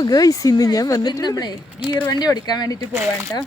അപ്പൊ ഗൈസ് ഇന്ന് ഞാൻ വന്നിട്ട് നമ്മളെ ഗീർ വണ്ടി ഓടിക്കാൻ വേണ്ടിട്ട് പോവാൻ കേട്ടോ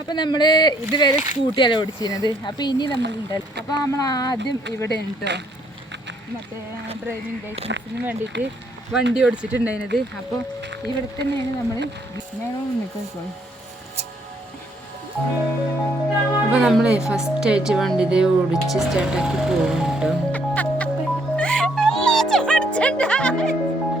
അപ്പം നമ്മൾ ഇതുവരെ സ്കൂട്ടിയല്ല ഓടിച്ചിരുന്നത്. അപ്പോൾ ഇനി നമ്മളുണ്ടല്ലോ. അപ്പോൾ നമ്മൾ ആദ്യം ഇവിടെ ഉണ്ടോ മറ്റേ ഡ്രൈവിംഗ് ലൈസൻസിന് വേണ്ടിയിട്ട് വണ്ടി ഓടിച്ചിട്ടുണ്ടായിരുന്നത്. അപ്പോൾ ഇവിടെ തന്നെയാണ് നമ്മൾ അപ്പോൾ നമ്മൾ ഫസ്റ്റ് ആയിട്ട് വണ്ടി ഓടിച്ച് സ്റ്റാർട്ടാക്കി പോകും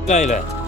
കേട്ടോ ഇതായില്ലേ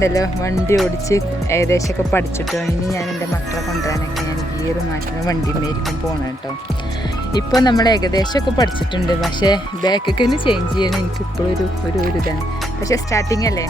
ഉണ്ടല്ലോ വണ്ടി ഓടിച്ച് ഏകദേശമൊക്കെ പഠിച്ചിട്ടോ? ഇനി ഞാൻ എന്റെ മക്കളെ കൊണ്ടുവരാനൊക്കെ ഞാൻ ഗിയർ മാറ്റുന്ന വണ്ടിമേരിക്കും പോകണം കേട്ടോ. ഇപ്പോൾ നമ്മൾ ഏകദേശമൊക്കെ പഠിച്ചിട്ടുണ്ട് പക്ഷേ ബാക്കൊക്കെ ഒന്ന് ചേഞ്ച് ചെയ്യണം. എനിക്ക് ഇപ്പോഴൊരു ഒരു ഒരു ഇതാണ്. പക്ഷേ സ്റ്റാർട്ടിങ് അല്ലേ?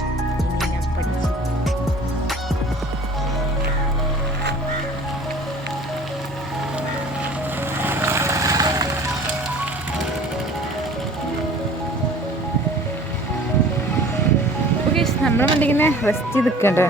ഓക്കെ നമ്മളെ വണ്ടി ഇങ്ങനെ റെസ്റ്റ് ചെയ്ത് നിൽക്കണ്ടേ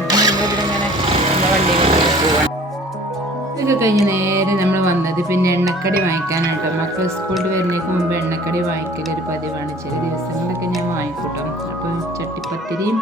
ഇതൊക്കെ കഴിഞ്ഞ് നേരെ നമ്മൾ വന്നത് പിന്നെ എണ്ണക്കടി വാങ്ങിക്കാനാട്ടോ. മക്കൾ സ്കൂളിൽ വരുന്നതിന് മുമ്പ് എണ്ണക്കടി വാങ്ങിക്കുക ഒരു പതിവാണ്. ചില ദിവസങ്ങളിലൊക്കെ ഞാൻ വാങ്ങിക്കൂട്ടോ. അപ്പം ചട്ടിപ്പത്തിരിയും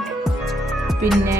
പിന്നെ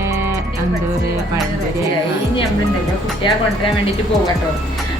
എന്താ പറയുക പഴംപൊരി ഇനി നമ്മളുണ്ടല്ലോ കുട്ടികളെ കൊണ്ടുവരാൻ വേണ്ടിയിട്ട് പോകട്ടോ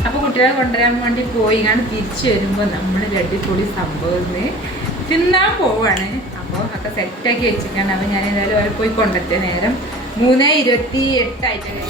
അപ്പോൾ കുട്ടികളെ കൊണ്ടുവരാൻ വേണ്ടി പോയി ഞാൻ തിരിച്ചു വരുമ്പോൾ നമ്മൾ രണ്ടിപ്പൊളി സംഭവം തിന്നാൻ പോവാണ്. അപ്പോൾ ഒക്കെ സെറ്റാക്കി വെച്ചിട്ടാണ് അപ്പോൾ ഞാൻ ഏതായാലും അവരെ പോയി കൊണ്ടെത്തിയ നേരം. മൂന്ന് ഇരുപത്തി എട്ടായിട്ടാണ്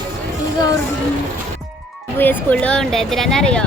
സ്കൂളിൽ കൊണ്ടുപോയതിലെന്നറിയോ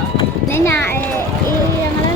ഞങ്ങളെ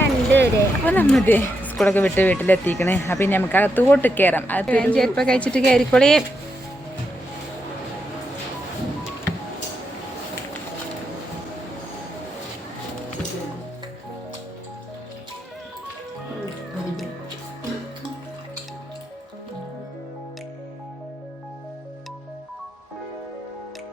രണ്ടുപേര്. അപ്പോൾ നമ്മത് സ്കൂളൊക്കെ വിട്ട് വീട്ടിലെത്തിക്കണേ. അപ്പം നമുക്ക് അകത്തോട്ട് കയറാം അത് ചിലപ്പോൾ കഴിച്ചിട്ട് കയറിക്കോളേ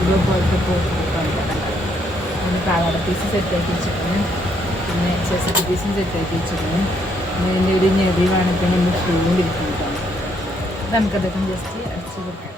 റെയിൻബോ പോയിട്ട് പിന്നെ കാലാട പീസ് സെറ്റാക്കി വെച്ചിട്ടുണ്ട് പിന്നെ ചെസ്റ്റ് പീസും സെറ്റാക്കി വെച്ചിട്ടുണ്ട് ഇതിന്റെ ഒരു ഞെറിവാണ് ഇപ്പം നമ്മൾ ചൂണ്ടിരിക്കുന്നത് അപ്പം നമുക്കതൊക്കെ ജസ്റ്റ് അടിച്ചു കൊടുക്കാം.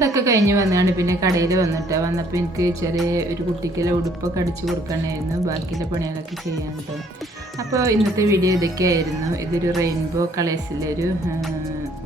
അതൊക്കെ കഴിഞ്ഞ് വന്നാണ് പിന്നെ കടയിൽ വന്നിട്ട്. വന്നപ്പോൾ എനിക്ക് ചെറിയ ഒരു കുട്ടിക്കുള്ള ഉടുപ്പൊക്കെ അടിച്ചു കൊടുക്കണമായിരുന്നു ബാക്കിയുള്ള പണികളൊക്കെ ചെയ്യാൻ കേട്ടോ അപ്പോൾ ഇന്നത്തെ വീഡിയോ ഇതൊക്കെയായിരുന്നു. ഇതൊരു റെയിൻബോ കളേഴ്സിലെ ഒരു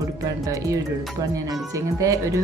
ഉടുപ്പാണ് ഈ ഒരു ഉടുപ്പാണ് ഞാൻ അടിച്ചത്. ഇങ്ങനത്തെ ഒരു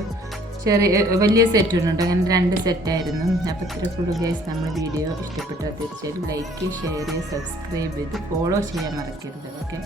ചെറിയ വലിയ സെറ്റ് ഉണ്ട് അങ്ങനെ രണ്ട് സെറ്റായിരുന്നു അപ്പോൾ ഇത്ര ഫുള്ള് ഗൈസ് നമ്മുടെ വീഡിയോ ഇഷ്ടപ്പെട്ടാൽ തീർച്ചയായിട്ടും ലൈക്ക് ഷെയർ സബ്സ്ക്രൈബ് ചെയ്ത് ഫോളോ ചെയ്യാൻ മറക്കരുത്. ഓക്കെ